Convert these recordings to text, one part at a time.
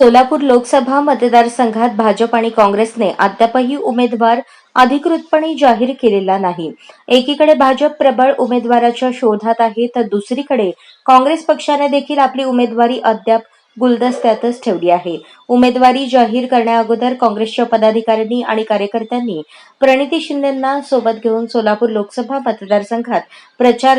सोलापूर लोकसभा मतदारसंघात भाजप आणि काँग्रेसने अद्यापही उमेदवार अधिकृतपणे जाहीर केलेला नाही. एकीकडे भाजप प्रबळ उमेदवाराच्या शोधात आहे तर दुसरीकडे काँग्रेस पक्षाने देखील आपली उमेदवारी अद्याप गुलदस्त्यातच ठेवली आहे. उमेदवारी जाहीर करण्याअगोदर काँग्रेसच्या पदाधिकाऱ्यांनी आणि कार्यकर्त्यांनी प्रणिती शिंदेना सोबत घेऊन सोलापूर लोकसभा मतदारसंघात प्रचार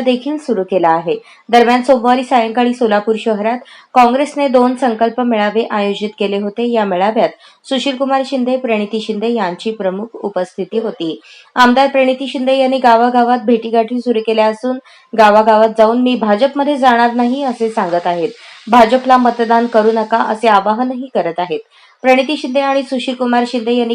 देखील सुरू केला आहे. दरम्यान सोमवारी सायंकाळी सोलापूर शहरात काँग्रेसने दोन संकल्प मेळावे आयोजित केले होते. या मेळाव्यात सुशीलकुमार शिंदे प्रणिती शिंदे यांची प्रमुख उपस्थिती होती. आमदार प्रणिती शिंदे यांनी गावागावात भेटीगाठी सुरू केल्या असून गावागावात जाऊन मी भाजपमध्ये जाणार नाही असे सांगत आहेत. भाजपला मतदान करू नका असे आवाहनही करत आहेत. प्रणिती शिंदे आणि सुशीलकुमार शिंदे यांनी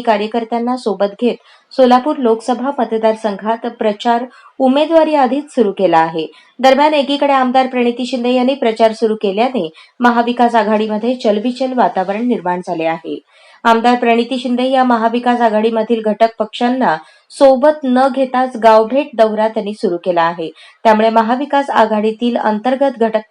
कार्यकर्त्यांना सोबत घेत सोलापूर लोकसभा मतदारसंघात प्रचार उमेदवारी आधीच सुरू केला आहे. दरम्यान एकीकडे आमदार प्रणिती शिंदे यांनी प्रचार सुरू केल्याने महाविकास आघाडीमध्ये चलबिचल वातावरण निर्माण झाले आहे. आमदार प्रणिती शिंदे या महाविकास आघाडीमधील घटक पक्षांना सोबत न घेताच गावभेट दौरा त्यांनी सुरू केला आहे. त्यामुळे महाविकास आघाडीतील अंतर्गत घटक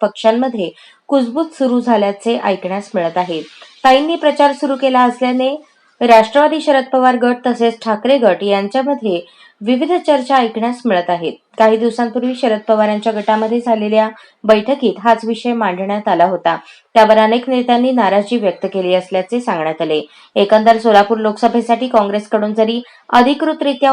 पक्षांमध्ये कुजबूज सुरू झाल्याचे ऐकण्यास मिळत आहे. ताईंनी प्रचार सुरू केला असल्याने राष्ट्रवादी शरद पवार गट तसेच ठाकरे गट यांच्यामध्ये विविध चर्चा ऐकण्यास मिळत आहेत. काही दिवसांपूर्वी शरद पवार यांच्या गटामध्ये झालेल्या बैठकीत हाच विषय मांडण्यात आला होता. त्यावर अनेक नेत्यांनी नाराजी व्यक्त केली असल्याचे सांगण्यात आले. एकंदर सोलापूर लोकसभेसाठी काँग्रेसकडून जरी अधिकृतरित्या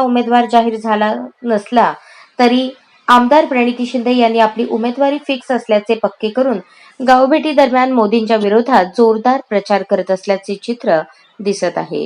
उमेदवार जाहीर झाला नसला तरी आमदार प्रणिती शिंदे यांनी आपली उमेदवारी फिक्स असल्याचे पक्के करून गावभेटी दरम्यान मोदींच्या विरोधात जोरदार प्रचार करत असल्याचे चित्र दिसत आहे.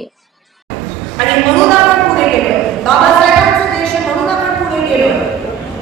आणि म्हणून आपण पुढे गेलो. बाबासाहेबांचं देश म्हणून आपण पुढे गेलो.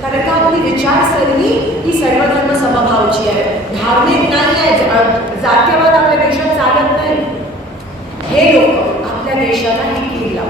कारण का आपली विचारसरणी ही सर्वधर्म समभावची आहे. धार्मिक नाही आहे जा- आपल्या देशात चालत नाही. हे लोक आपल्या देशाला ही किल्ला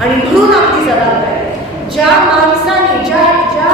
आणि म्हणून आपली जबाबदारी आहे. ज्या माणसाने ज्या ज्या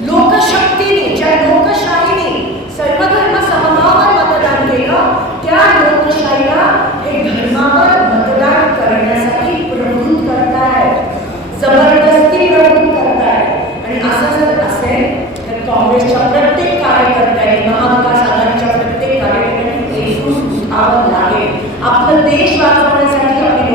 लोकशक्तीने ज्या लोकशाहीने सर्वधर्म समभावावर मतदान केलं त्या लोकशाहीला हे धर्मावर मतदान करण्यासाठी प्रवृत्त करतायत जबरदस्ती प्रवृत्त करतायत आणि असं जर असेल तर काँग्रेसच्या प्रत्येक कार्यकर्त्यांनी महाविकास आघाडीच्या प्रत्येक कार्यकर्त्यांनी एकजूट उठावं लागेल आपलं देश वाचवण्यासाठी आपली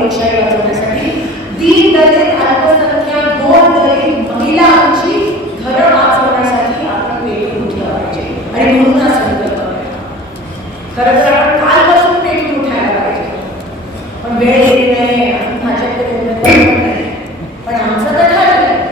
लोकशाही वाचवण्यासाठी दीन दलित अल्पसंख्याक दोन दलित महिलांची घरं वाचवण्यासाठी आपण पेटून उठलं पाहिजे आणि म्हणून हा संकल्प केला. खरं तर आपण कालपासून पेटून उठायला पाहिजे पण वेळ येत नाही आणि माझ्याकडे उमेदवार पण नाही पण आमचं तर ठरलंय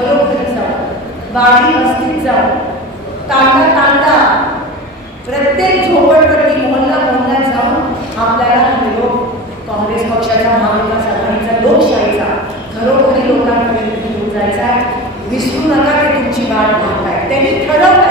घरोघरी जाऊ वाडी वस्तीत जाऊ तांडा तांडा प्रत्येक झोपडपट्टी मोहल्ला मोहल्ला जाऊन आपल्याला हा निरोप काँग्रेस पक्षाचा महाविकास आघाडीचा लोकशाहीचा घरोघरी लोकांपर्यंत घेऊन जायचा आहे. विसरू नका की तुमची वाट पाहताय त्यांनी ठरवलं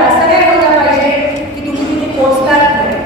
असं नाही व्हायला पाहिजे की तुम्ही तिथे पोचलाच नाही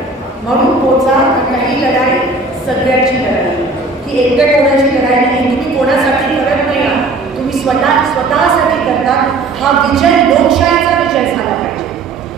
म्हणून पोचा काही लढाई सगळ्यांची लढाई ही एकट्या कोणाची लढाई नाही तुम्ही कोणासाठी करत नाही आहात. तुम्ही स्वतः स्वतःसाठी करता हा विजय लोकशाहीचा विजय झाला पाहिजे.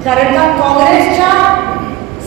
कारण का काँग्रेसच्या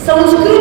संस्कृती